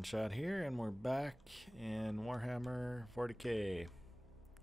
one shot here, and we're back in Warhammer 40k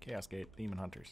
Chaos Gate Daemonhunters.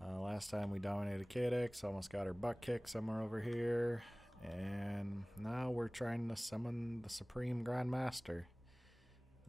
Uh, last time we dominated Cadix, almost got her butt kicked somewhere over here, and now we're trying to summon the Supreme Grand Master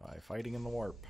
by fighting in the warp.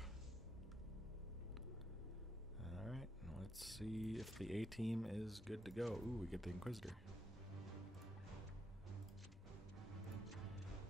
Alright, let's see if the A team is good to go. Ooh, we get the Inquisitor.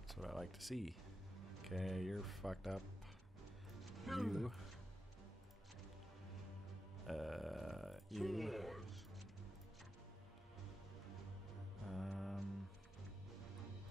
That's what I like to see. Okay, you're fucked up. You. Uh, you. Um,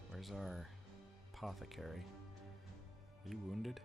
where's our apothecary? Are you wounded?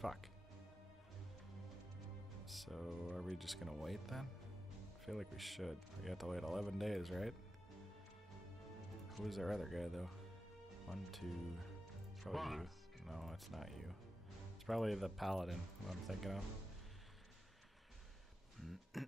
Fuck. So, are we just gonna wait then? I feel like we should. We have to wait 11 days, right? Who is our other guy, though? One, two. Probably you. No, it's not you. It's probably the paladin who I'm thinking of.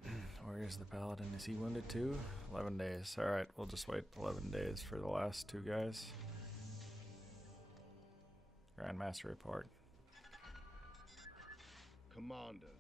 Where is the paladin? Is he wounded too? 11 days. Alright, we'll just wait 11 days for the last two guys. Grandmaster report. Commander,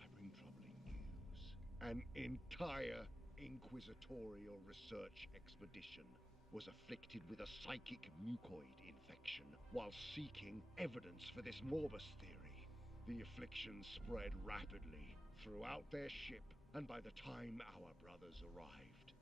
I bring troubling news. An entire inquisitorial research expedition was afflicted with a psychic mucoid infection while seeking evidence for this Morbus theory. The affliction spread rapidly throughout their ship, and by the time our brothers arrived,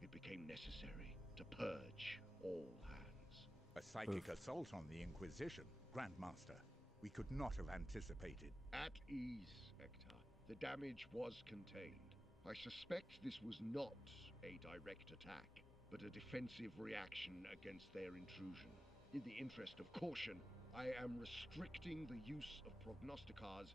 it became necessary to purge all hands. A psychic assault on the Inquisition, Grandmaster. We could not have anticipated. At ease, Hector. The damage was contained. I suspect this was not a direct attack, but a defensive reaction against their intrusion. In the interest of caution, I am restricting the use of prognosticars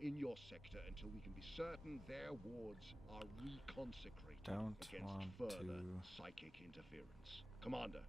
in your sector until we can be certain their wards are reconsecrated Don't against further to- psychic interference. Commander,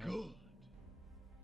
good.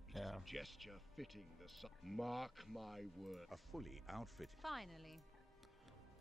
It is Yeah. a gesture fitting the su- Mark my word. A fully outfitted. Finally.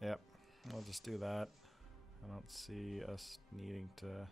Yep, I'll just do that. I don't see us needing to.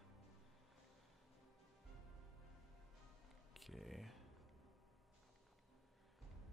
Okay.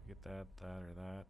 Get that, that, or that.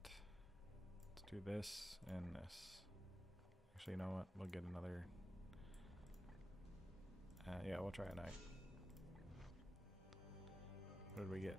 Let's do this and this. Actually, you know what? We'll get another. Uh, yeah, we'll try a night. What did we get?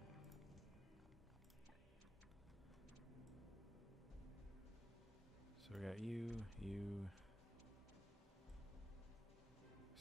So we got you, you.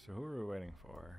So who are we waiting for?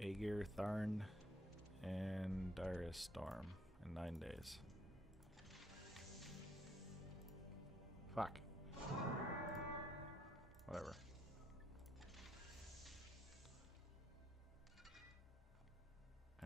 Aegir, Tharn, and Darius Storm in nine days. Fuck. Whatever.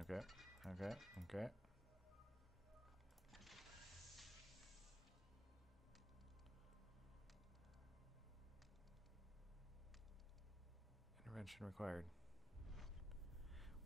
Okay, okay, okay. Intervention required.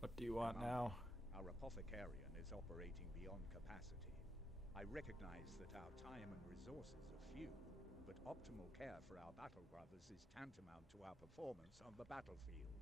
What do you want now? Our apothecarian is operating beyond capacity. I recognize that our time and resources are few, but optimal care for our battle brothers is tantamount to our performance on the battlefield.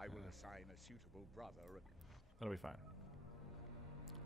I will assign a suitable brother. That'll be fine.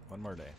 One more day.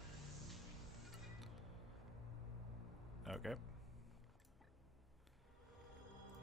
Okay.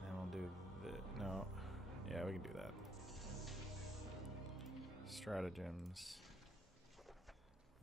And we'll do the no. Yeah, we can do that. Stratagems.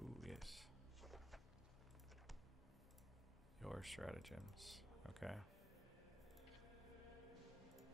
Ooh, yes. Your stratagems. Okay.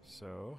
So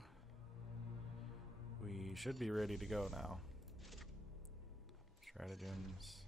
we should be ready to go now. Stratagems.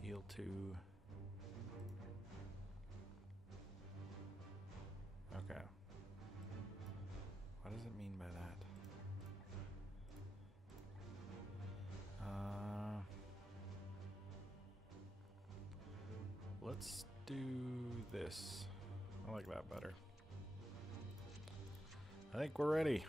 Heal 2. Do this. I like that better. I think we're ready.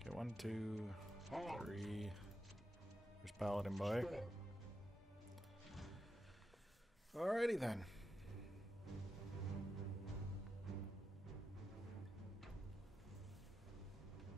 Okay, one, two, three. There's Paladin Boy. Alrighty then.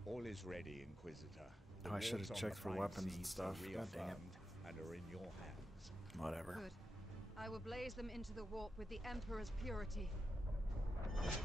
All is ready, Inquisitor. Oh, I should've checked for weapons and stuff. are God dang it. And are in your hands. Whatever. Good. I will blaze them into the warp with the Emperor's purity.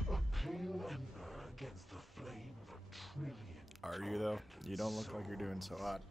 A pale ember against the flame of a trillion. Are you though? You don't look like you're doing so hot.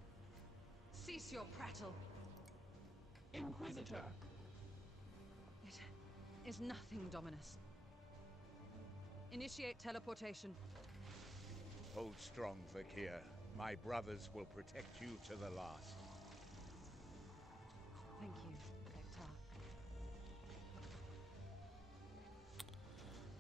Cease your prattle. Inquisitor, It is nothing, Dominus. Initiate teleportation. Hold strong, Vakir. My brothers will protect you to the last.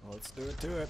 Let's do it to it.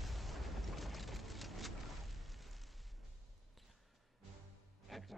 Hector,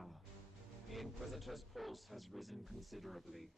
the Inquisitor's pulse has risen considerably.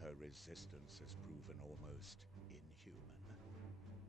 Her resistance has proven almost inhuman.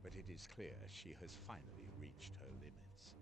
But it is clear she has finally reached her limits.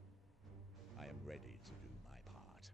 I am ready to do my part,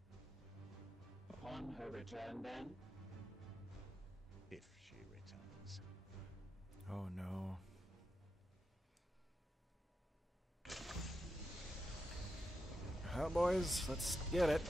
Upon her return, then, if she returns. Oh no. Well, boys, let's get it.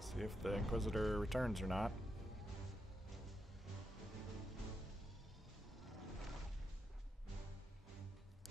See if the Inquisitor returns or not.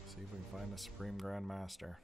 See if we can find the Supreme Grand Master.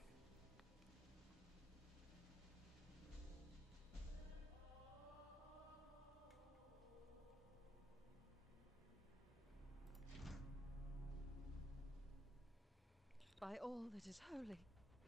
By all that is holy.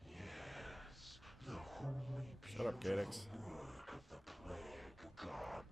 Yes, the holy Shut up, Gadex. work of the plague god.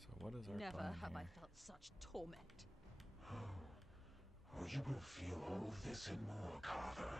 So what is our Never plan have I felt such torment. Oh, you will feel all this and more, Carver.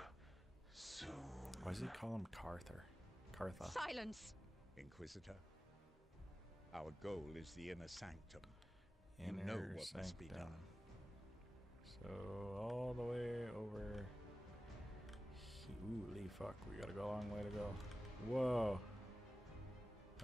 Soon. Why does he call him Carther? Cartha. Silence! Inquisitor, our goal is the inner sanctum. Inner You Inner know what must be done. So all the way over. Holy fuck, we got a go- a long way to go. Whoa.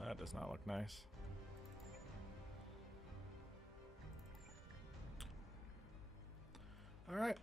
That does not look nice. Alright.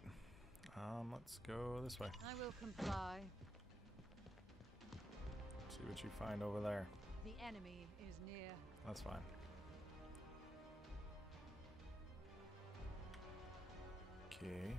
Um, let's go this way. I will comply. See what you find over there. The enemy is near. That's fine. Okay.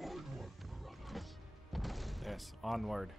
Onward, brothers. Yes, onward.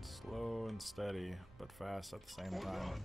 Slow and steady, but fast at the same time.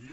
Yes.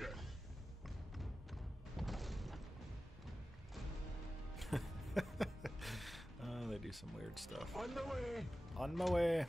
oh, they do some weird stuff. On the way. On my way.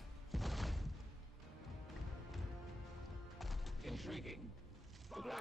intriguing.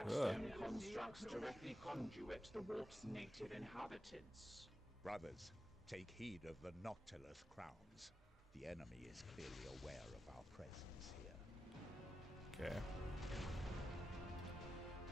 The black constructs directly conduit the warp's native inhabitants. Brothers, take heed of the Noctilith crowns. The enemy is clearly aware of our presence here. Okay.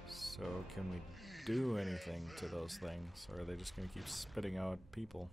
So, can we do anything to those things? Or are they just going to keep spitting out people?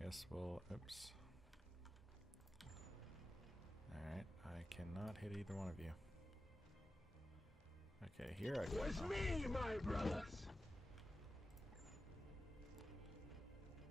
I guess we'll. Oops. Alright, I cannot hit either one of you. Okay, here I go. Was me, my brothers.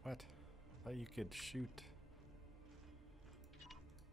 What? I thought you could shoot.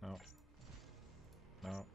No. No.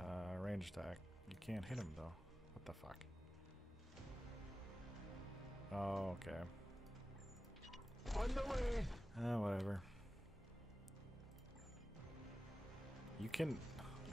Uh, range attack. You can't hit him though. What the fuck? Oh, okay. On the way. Ah, whatever. You can.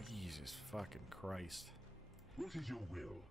Jesus fucking Christ. What is your will?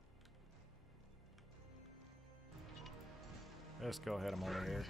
Let's go hit him over here.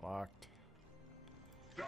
Blocked. Down.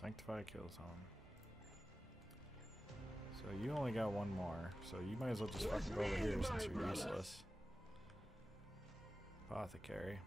Sanctify kill zone. So you only got one more, so you might as well just fucking go over here since you're useless. Apothecary.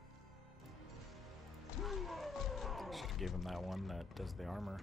Should've gave him that one that does the armor.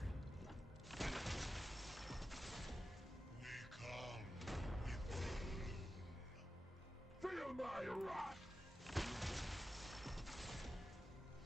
Feel my.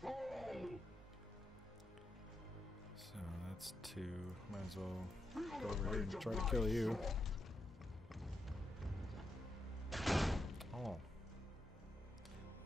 Fall. That's two. Might as well go over here and try to kill you. Oh.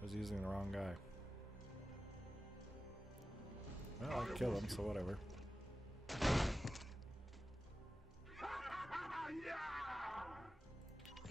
I was using the wrong guy. Well, I kill him, so whatever. Are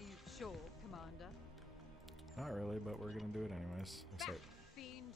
you sure, Commander? Not really, but we're gonna do it anyways. That Except, fiend.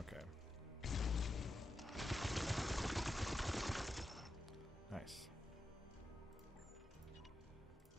okay. Nice.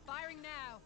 Firing now.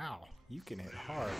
Ow! You can hit hard.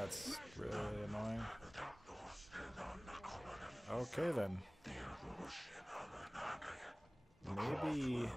That's really annoying. Okay then. Maybe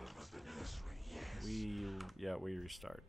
we yeah we restart.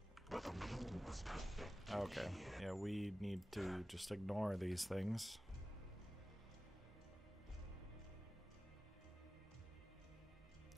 Okay. Yeah, we need to just ignore these things.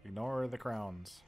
Ignore the crowns.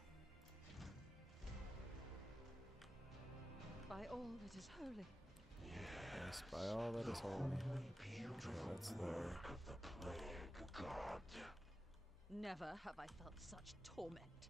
By all that is holy. Yes, by all that is holy. Yeah, that's there. Never have I felt such torment.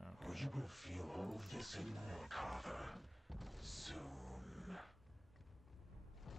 Okay. You will feel all this and more, Carver. Soon.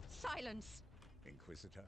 Silence! Inquisitor.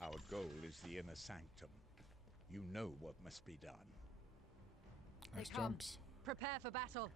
Our goal is the inner sanctum. You know what must be done. Nice they come. jumps. Prepare for battle.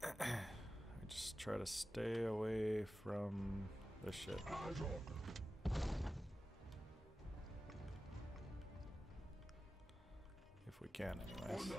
Just try to stay away from this shit. If we can, anyways. So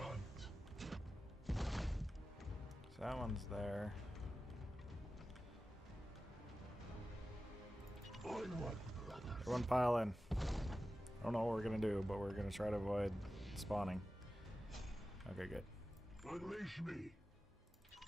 that one's there. Everyone pile in. I don't know what we're gonna do, but we're gonna try to avoid spawning. Okay, good. Unleash me.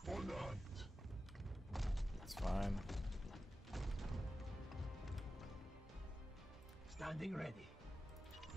Hunt. It's fine. Standing ready.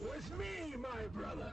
With me, my brothers.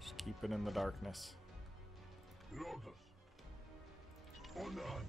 Just keep it in the darkness. Lotus. On the hunt.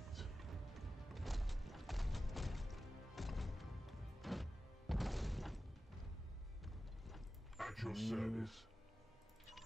At your mm. service.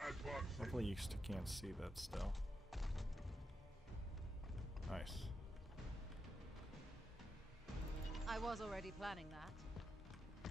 Advancing. Hopefully you st- can't see that still. Nice. I was already planning that.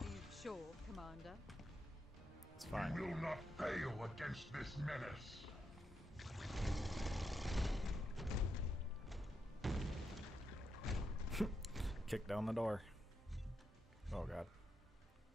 Are you sure, Commander? It's fine. We will not fail against this menace. Kick down the door. Oh god.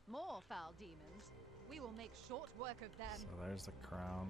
More foul demons. We will make short work of them So there's the crown.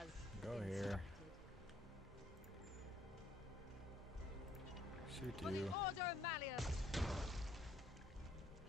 as Go here. Instructed. Shoot For the. Order of Malleus!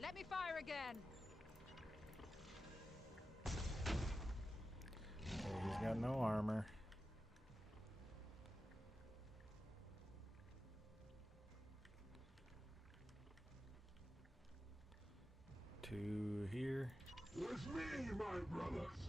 Let me fire again! Okay, he's got no armor. Two here. With me, my brothers.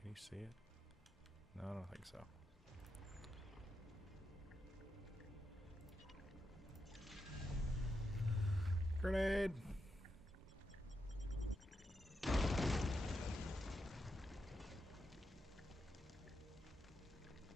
Can you see it? No, I don't think so. Grenade!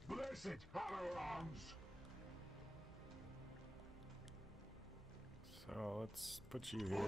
Blessed. So let's put you here.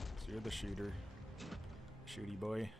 So you're the shooter. Shooty boy.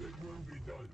It will be done.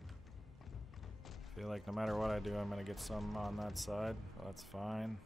feel like no matter what I do, I'm gonna get some on that side. That's fine.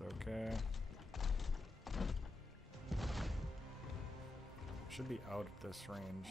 That's okay. Should be out of this range.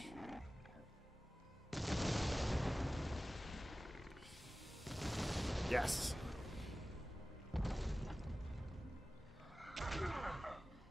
Yes!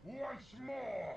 Once more.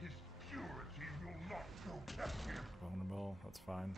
His purity will not go captive. Vulnerable, that's fine.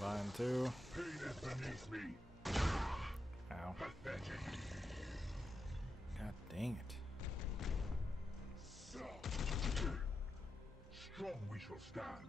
Fine too. Pain is beneath me. Ow. Pathetic. God dang it. So. Strong we shall stand.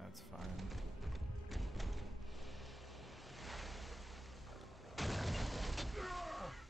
That's fine.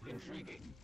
Intriguing.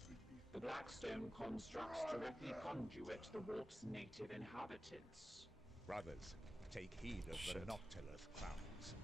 The Blackstone constructs directly conduit the warp's native inhabitants. Brothers, take heed of Shit. the Noctilith crowns.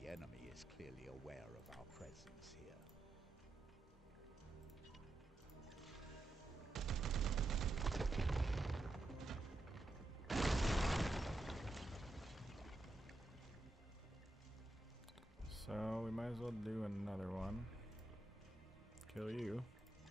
The enemy is clearly aware of our presence here. So we might as well do another one. Kill you.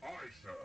Aye, sir.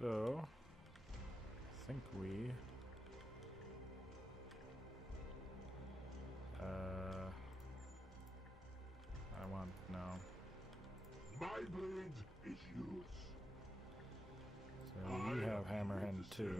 So I think we uh I want no. My blade is yours. So you have Hammerhand too.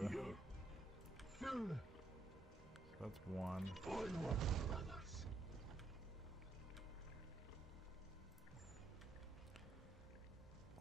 So that's one.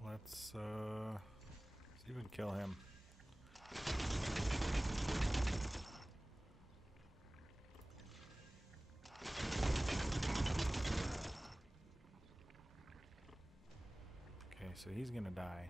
Let's uh even kill him. Okay, so he's gonna die.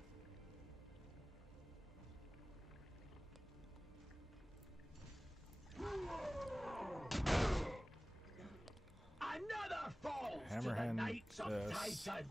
Another fall to the Knights of. Uh, Titan.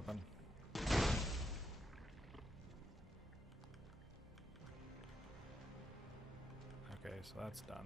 Weapon. Okay, so that's done.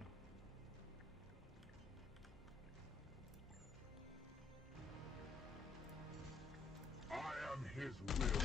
I am his will.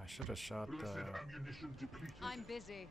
I should have shot Blessed uh ammunition depleted. I'm busy.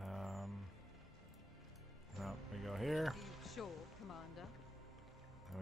um no, we go here.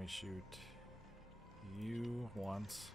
Me shoot you once.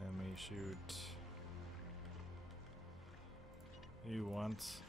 Let me shoot you once.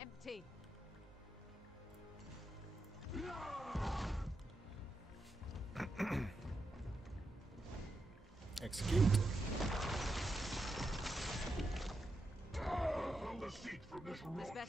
Empty.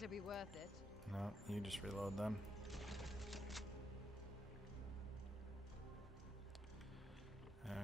Better be worth it. No, you just reload them.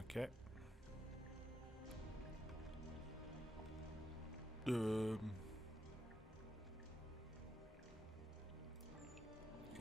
Okay. Um.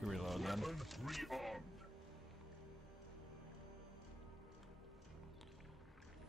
You reload them.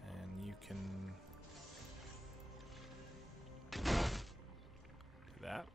And you can do that.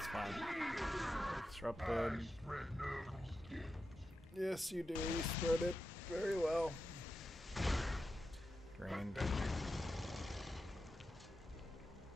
That's fine. Disrupted. Yes, you do. You spread it very well. Drained.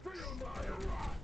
Feel my wrath.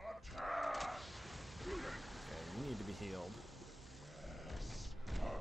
Attack. Okay, you need to be healed.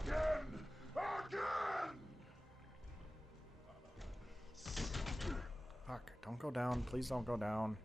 Again. Again. Fuck, don't go down. Please don't go down.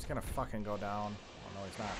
He's gonna fucking go down. Oh, no, he's not.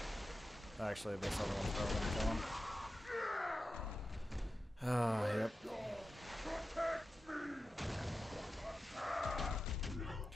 Actually, this other one's probably gonna kill him. Oh, yep.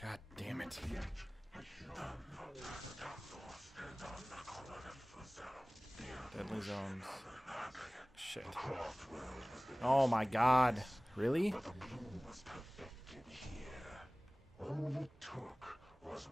God damn it. Deadly zones. Shit. Oh my god. Really? The bloom was perfected here. All it took was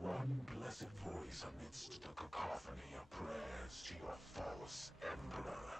one voice amidst the cacophony of prayers to your false emperor.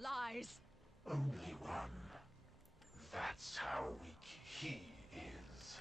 Lies. Only one. That's how weak he is.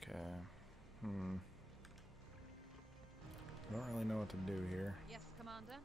Okay. Hmm. I don't really know what to do here. Yes, Commander.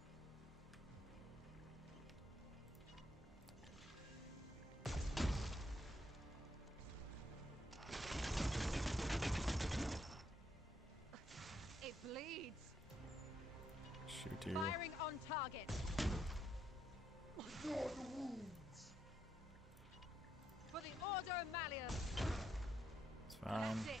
It's fine. That's it.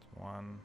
It's one.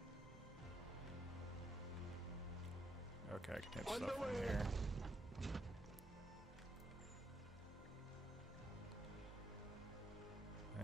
Okay, I can hit stuff from here.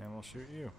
And we'll shoot you.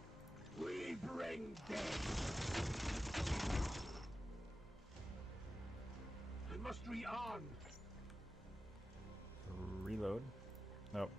We bring death. I must rearm. Reload. Nope.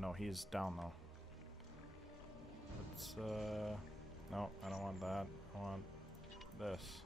No, he's down though. Let's uh no, I don't want that. I want this.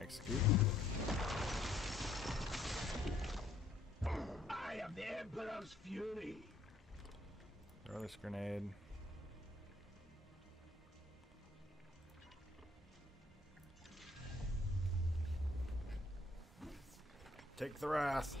Execute. I am the Emperor's fury. Throw this grenade. Take the wrath.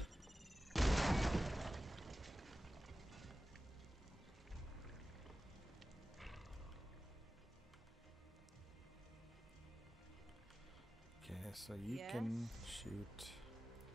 Okay, so you can shoot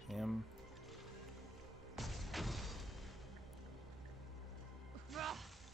him.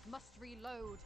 Must reload.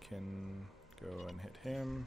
Can go and hit him,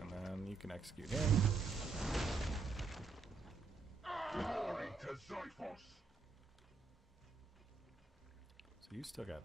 and then you can execute him. So you still got.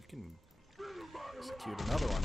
You can execute another one.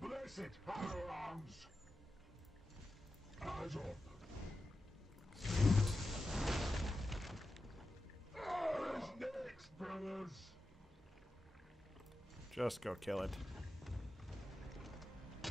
Blessed Harrow Arms! Eyes up! Who's next, brothers? Just go kill it. We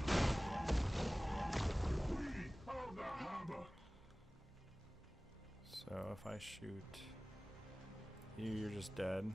are the hammer! So if I shoot you, you're just dead.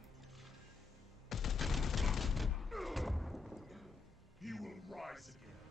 You will rise again.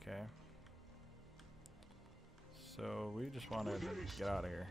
Okay. So we just want to get out of here.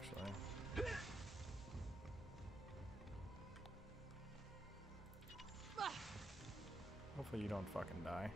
Actually. Hopefully you don't fucking die.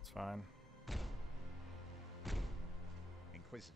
It's fine. Inquisitor,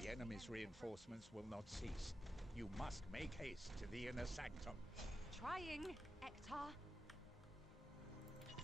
the enemy's reinforcements will not cease. You must make haste to the inner sanctum. Trying, Ektar.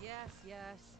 Yes, yes.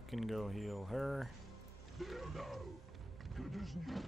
You can go heal her. There now. Good as new.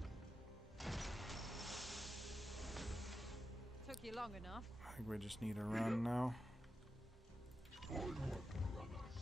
Took you long enough. I think we just need to run now.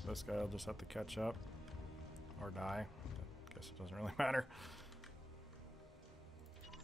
This guy will just have to catch up or die. I guess it doesn't really matter.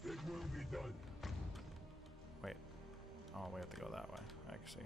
It will be done. Wait. Oh, we have to go that way. I see.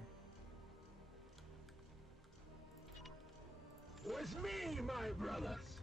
With me, my brothers.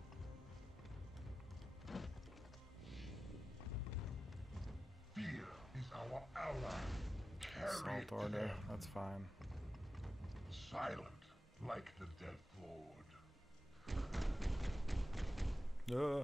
Fear is our ally. Assault order. That's fine. Silent, like the dead lord. Uh.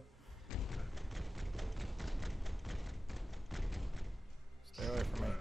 Stay away from me.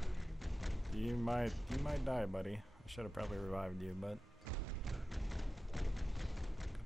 You might you might die, buddy. I should have probably revived you, but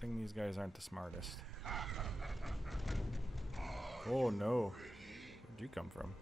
thing these guys aren't the smartest. Oh no. Where'd you come from?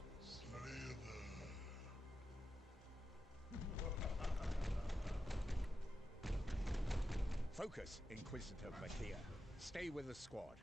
Focus, Inquisitor Vakir. Stay with the squad.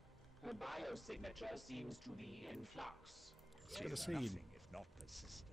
Her biosignature seems to be in flux. Let's get a. Nothing if not persistent.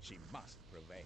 She must prevail.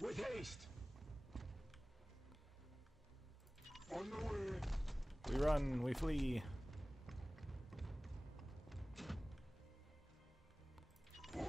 With haste! On the way. We run, we flee. As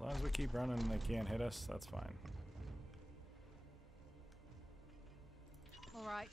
long as we keep running and they can't hit us, that's fine. All right.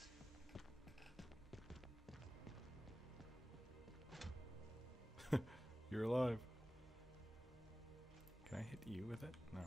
You're alive. Can I hit you with it? No.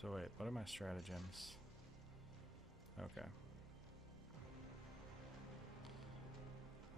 So wait, what are my stratagems? Okay.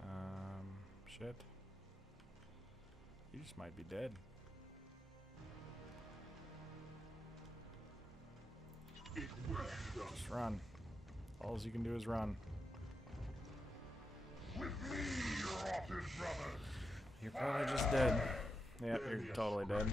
Um, shit. You just might be dead. Just run. All you can do is run. With me, rotted brothers. You're probably just dead. Yep, you're totally dead.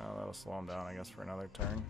Oh, that'll slow him down, I guess, for another turn.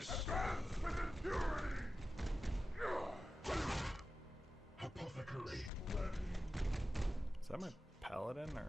Is that my paladin or?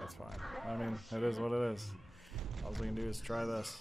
That's fine. I mean, it is what it is. All we can do is try this.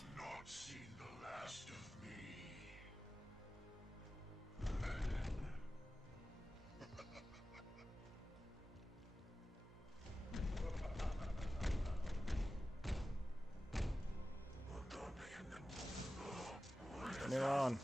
On.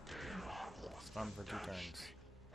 Stun for two turns.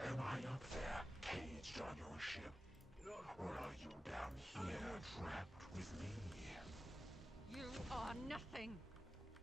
Am I up there, caged on your ship? Or are you down here, trapped with me? You are nothing.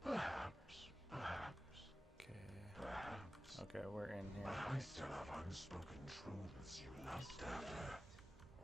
Perhaps, perhaps, Okay. perhaps. Okay, we're in here. I still have unspoken truths you lust after.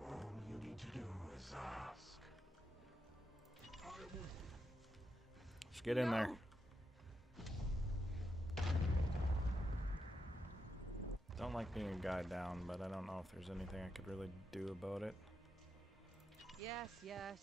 All you need to do is ask. Just get in there. I don't like being a guy down, but I don't know if there's anything I could really do about it. Yes, yes.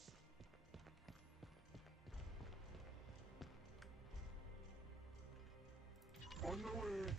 On the way.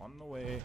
On the way.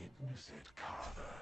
Witness it, Carver.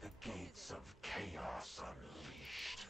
The gates of chaos unleashed.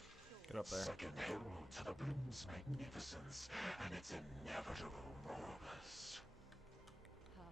Get up there. Second herald to the bloom's magnificence and its inevitable morbus. How,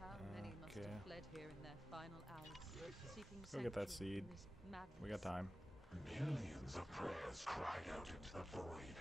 how many must Okay. have fled here in their final hours, seeking Go get that seed. from this? We got time. Millions of prayers cried out into the void,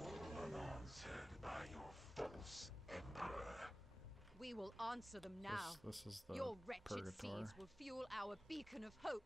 all unanswered by your false emperor. We will answer them now. This, this is the Your wretched purgator. seeds will fuel our beacon of hope.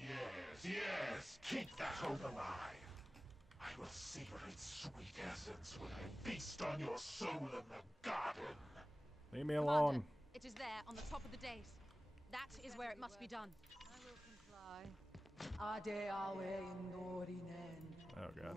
Yes, yes, keep that hope alive. I will savor its sweet essence when I feast on your soul in the garden. Leave me Commander, alone. it is there on the top of the dais. That is where it must be done. I will comply. Ade awe indorinen. Oh god.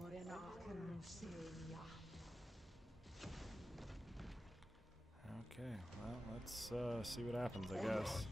Okay, well, let's uh, see what happens, I guess.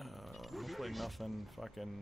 Uh, hopefully nothing fucking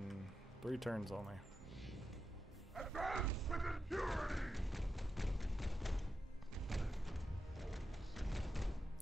three turns only. Advance with impurity!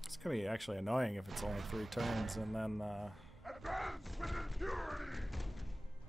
It's gonna be actually annoying if it's only three turns and then, uh, Advance with impurity!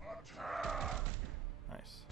Attack! nice.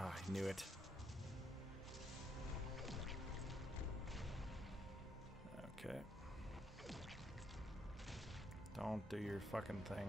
Ah, I knew it. Don't do your fucking thing.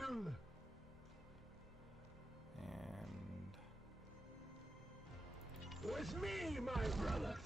And With me, my brothers.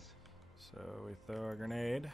so we throw a grenade.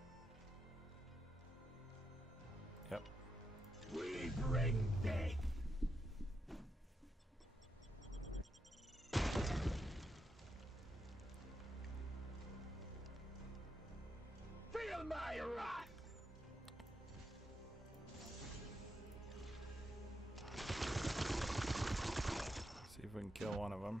One of them.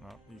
No, you,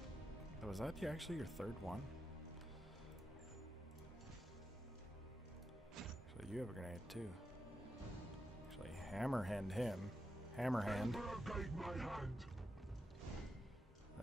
was that actually your third one? Actually, you have a grenade too. Actually, hammerhand him. Hammerhand.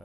Uh,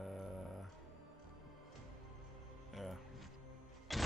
yeah.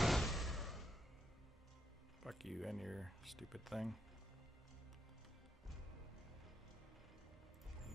Fuck you and your stupid thing.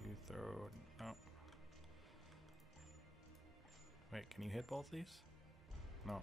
You throw. Wait, can you hit both these? No.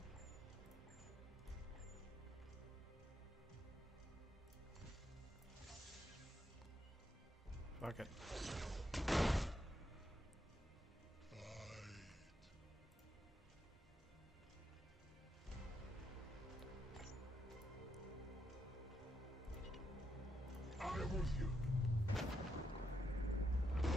Fuck it.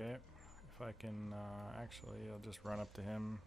Okay. If I can, uh, actually, I'll just run up to him.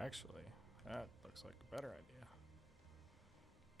Actually, that looks like a better idea.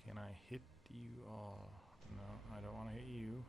Can I hit you all? No, I don't want to hit you.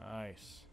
Nice.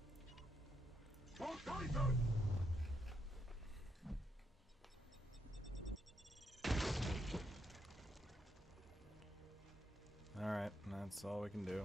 That's all we can do.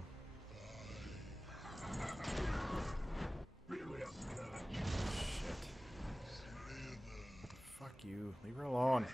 Shit. Fuck you. Leave her alone.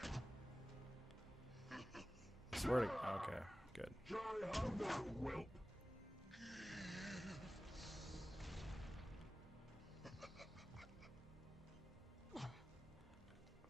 I swear to... Okay. Good.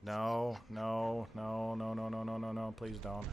No, no, no, no, no, no, no, no, please don't.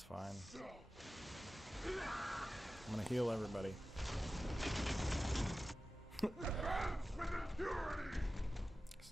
That's fine. I'm gonna heal everybody. this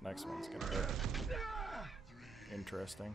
next one's gonna get interesting.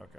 Okay.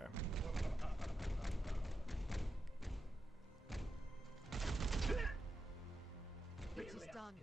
It is done.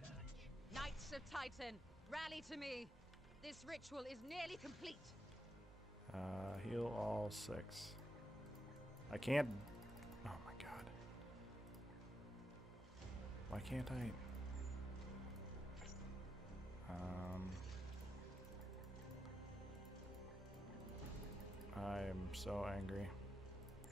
Knights of Titan, rally to me. This ritual is nearly complete. Uh, heal all six. I can't. Oh my god. Why can't I? Um. I am so angry.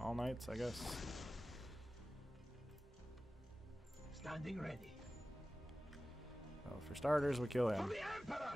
All nights, I guess. Standing ready. Well, for starters, we kill For him. the Emperor!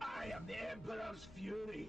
I am the Emperor's fury.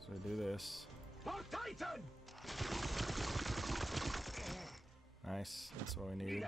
So we do this. For Titan! Nice. That's what we Need need.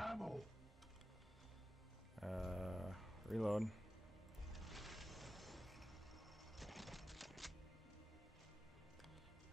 Uh, reload.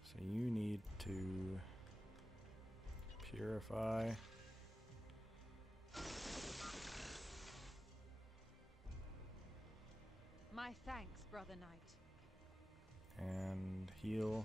So you need to purify. Thanks, Brother Knight. and heal.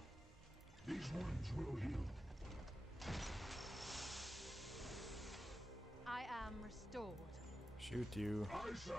These wounds will heal. I am restored. Shoot you. Aye, sir.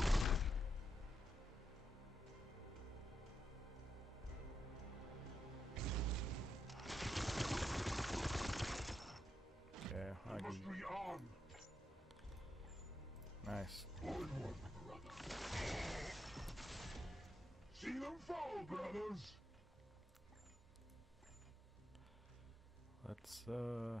Let's uh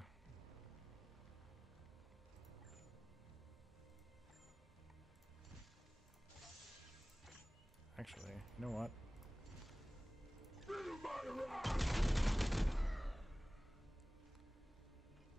Actually, you know what?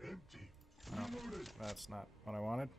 Empty. Oh, that's not what I wanted.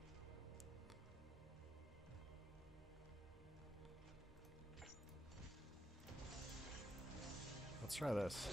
Let's try this.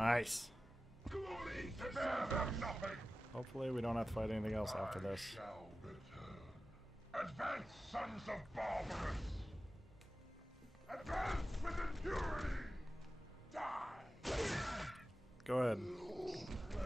Nice. Glory to them nothing. Hopefully we don't have to fight anything else after this. Advance, sons of Barbarus. Advance with impurity. Die. Go ahead.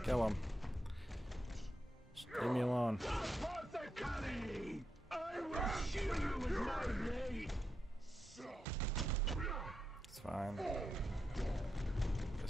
Kill him.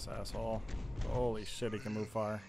This asshole. Holy shit, he can move far.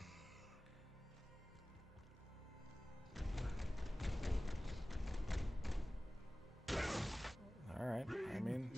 Alright, I mean.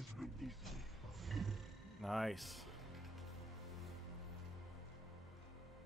Nice.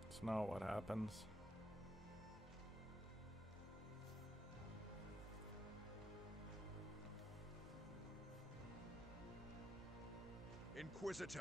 It's not what happens. Inquisitor,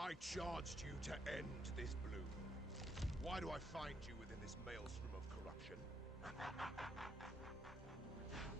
I charged you to end this bloom. Why do I find you within this maelstrom of corruption?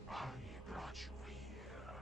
I brought you here.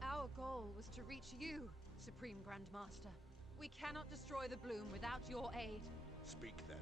Our goal was to reach you, Supreme Grandmaster. We cannot destroy the bloom without your aid. Speak then.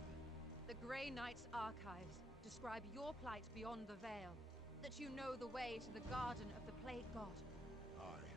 The Grey Knight's archives describe your plight beyond the Veil. That you know the way to the Garden of the Plague God. Aye.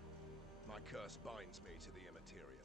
My curse binds me to the Immaterium.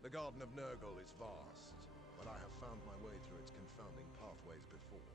The Garden of Nurgle is vast, but I have found my way through its confounding pathways before.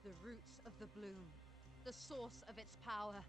The roots of the bloom. The source of its power.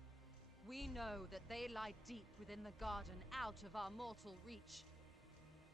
We know that they lie deep within the garden, out of our mortal reach.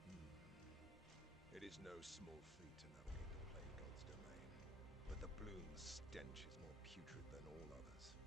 Hmm. It is no small feat to navigate the Plague God's domain, but the bloom's stench is more putrid than all others.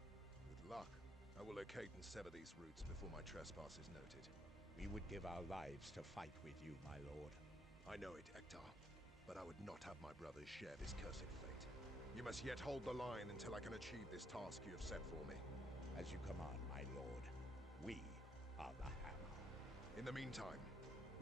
With luck, I will locate and sever these roots before my trespass is noted. We would give our lives to fight with you, my lord. I know it, Ektar, but I would not have my brothers share this cursed fate. You must yet hold the line until I can achieve this task you have set for me. As you command, my lord. We are the hammer. In the meantime,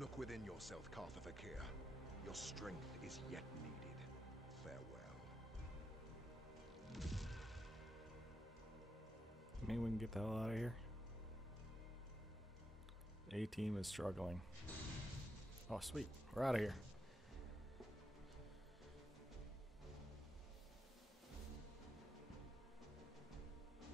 look within yourself, Cartha Vakir. Your strength is yet needed. Farewell. Maybe we can get the hell out of here. A team is struggling. Oh, sweet. We're out of here.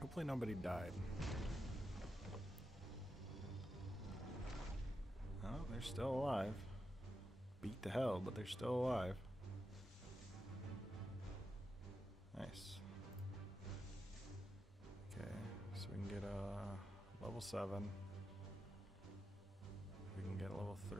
Hopefully nobody died. Oh, they're still alive. Beat the hell, but they're still alive. Nice. Okay, so we can get a level 7. We can get a level 3.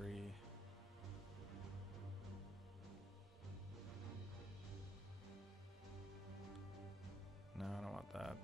No, I don't want that.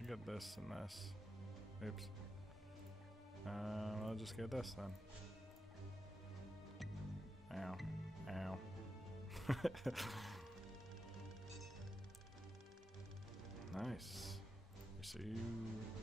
I get this and this. Oops. Uh, I'll just get this then. Ow. Ow. nice. So you,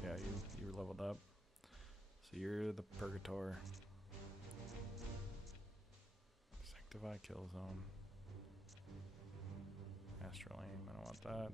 yeah, you you leveled up. So you're the Purgator. Sanctify kill zone. Astral aim. I don't want that.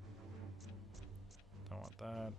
Don't want that.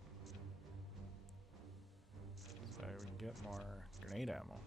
So we can get more grenade ammo.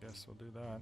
Guess we'll do that.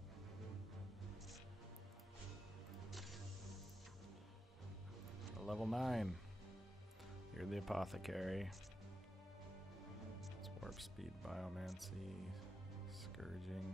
So level 9. You're the apothecary. It's warp speed, biomancy, scourging.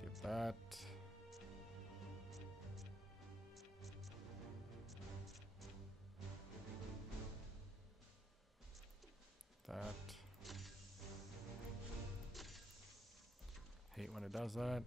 Do that. that. Hate when it does that.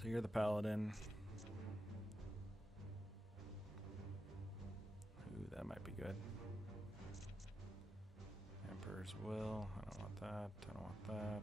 So you're the paladin. Ooh, that might be good. Emperor's Will. I don't want that. I don't want that.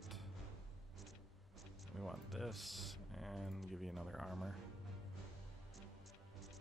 We want this. And give you another armor.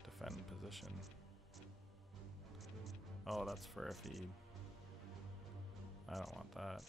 Defend position. Oh, that's for if he I don't want that.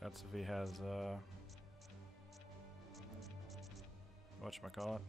That's if he has uh whatchamacallit.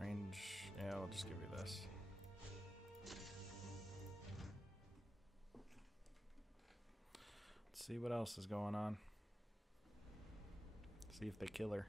Range yeah, I'll just give you this. Let's see what else is going on. See if they kill her.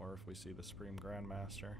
Or if we see the Supreme Grandmaster.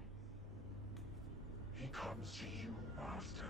He comes to you, Master.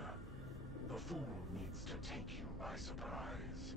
The fool needs to take you by surprise.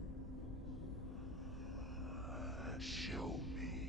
Uh, show me.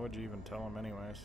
How would you even tell him, anyways?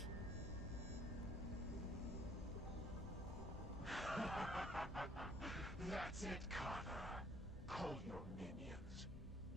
That's it, Carter. Call your minions.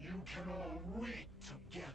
You can all wait together.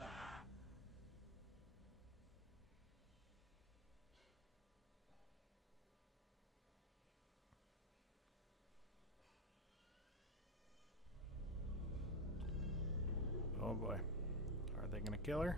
Oh boy. Are they gonna kill her?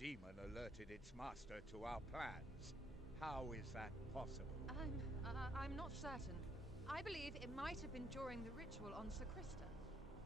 Demon alerted its master to our plans. How is that possible? I'm. Uh, I'm not certain. I believe it might have been during the ritual on Sacrista.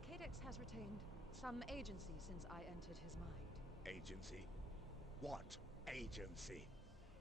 Cadex has retained some agency since I entered his mind. Agency? What agency?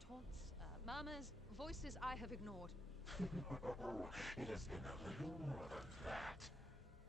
Taunts, uh, murmurs, voices I have ignored. It has been a little more than that.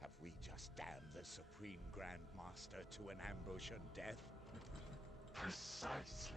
Have we just damned the Supreme Grand Master to an ambush and death? Precisely.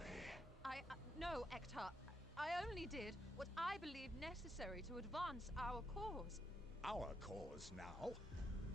I. Uh, no, Ektar. I only did what I believed necessary to advance our cause. Our cause now?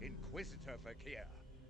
Inquisitor Vakir,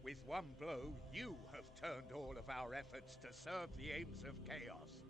with one blow, you have turned all of our efforts to serve the aims of chaos.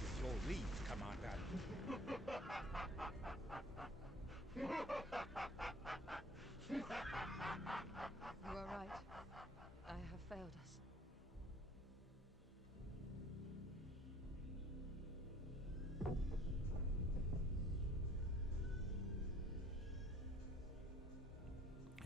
With your leave, Commander.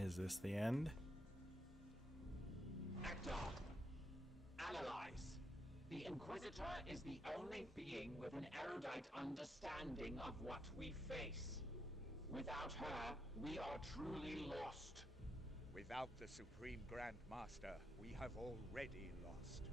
Is this the end? Hector! Analyze. The Inquisitor is the only being with an erudite understanding of what we face. Without her, we are truly lost. Without the Supreme Grand Master, we have already lost.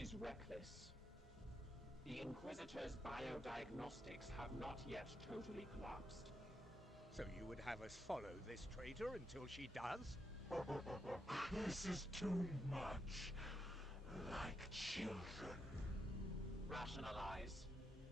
Is reckless. The Inquisitor's biodiagnostics have not yet totally collapsed. So you would have us follow this traitor until she does? This is too much. Like children. Rationalize.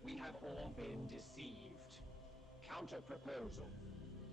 We have all been deceived. Counter proposal.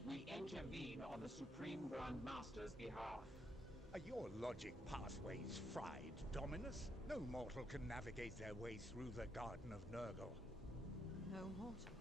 We intervene on the Supreme Grand Master's behalf. Are your logic pathways fried, Dominus? No mortal can navigate their way through the Garden of Nurgle. No mortal.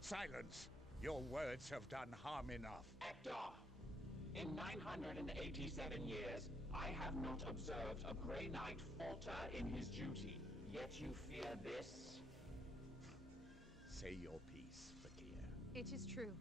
Silence! Your words have done harm enough. Ektar, in 987 years, I have not observed a Grey Knight falter in his duty. Yet you fear this? Say your piece, Vakir. It is true.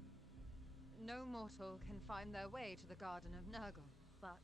No mortal can find their way to the Garden of Nurgle, but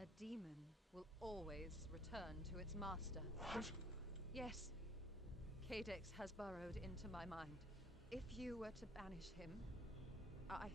A demon will always return to its master. What? Yes. Cadex has burrowed into my mind. If you were to banish him, I.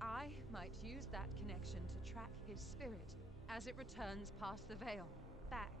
I might use that connection to track his spirit as it returns past the veil, back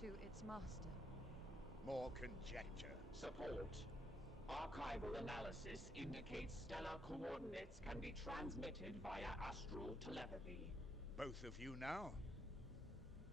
to its master. More conjecture. Support. Archival analysis indicates stellar coordinates can be transmitted via astral telepathy. Both of you now?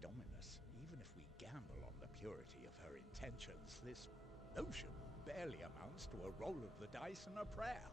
Dominus, even if we gamble on the purity of her intentions, this notion barely amounts to a roll of the dice and a prayer.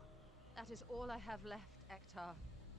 That is all I have left, Ektar.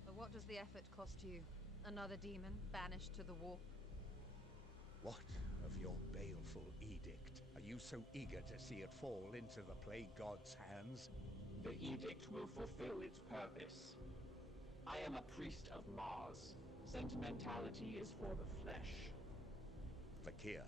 But what does the effort cost you? Another demon banished to the warp? What of your baleful edict? Are you so eager to see it fall into the plague god's hands? The edict will fulfill its purpose. I am a priest of Mars. Sentimentality is for the flesh. Vakir,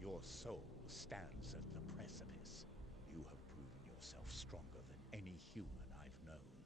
your soul stands at the precipice. You have proven yourself stronger than any human I've known.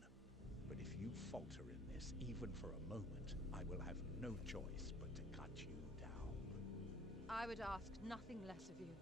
But if you falter in this, even for a moment, I will have no choice but to cut you down. I would ask nothing less of you.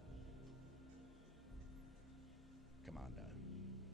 Commander,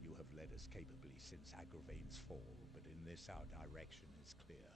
you have led us capably since Agravain's fall, but in this our direction is clear.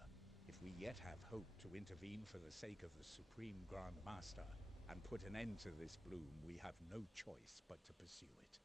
If we yet have hope to intervene for the sake of the Supreme Grand Master and put an end to this bloom, we have no choice but to pursue it.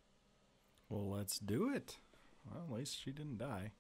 Well, let's do it. Well, at least she didn't die.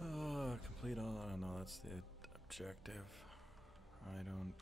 Uh, complete all. Oh, no, that's the objective. I don't.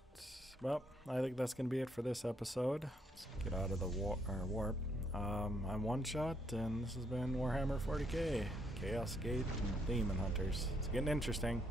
Well, I think that's gonna be it for this episode. Let's get out of the war warp. Um, I'm one shot, and this has been Warhammer 40k, Chaos Gate, and Daemonhunters. It's getting interesting.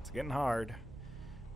It's getting hard,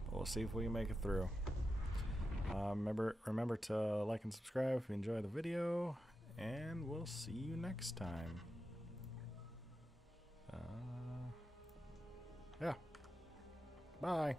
but we'll see if we can make it through. Uh, remember, remember to like and subscribe if you enjoy the video, and we'll see you next time. Uh, yeah. Bye.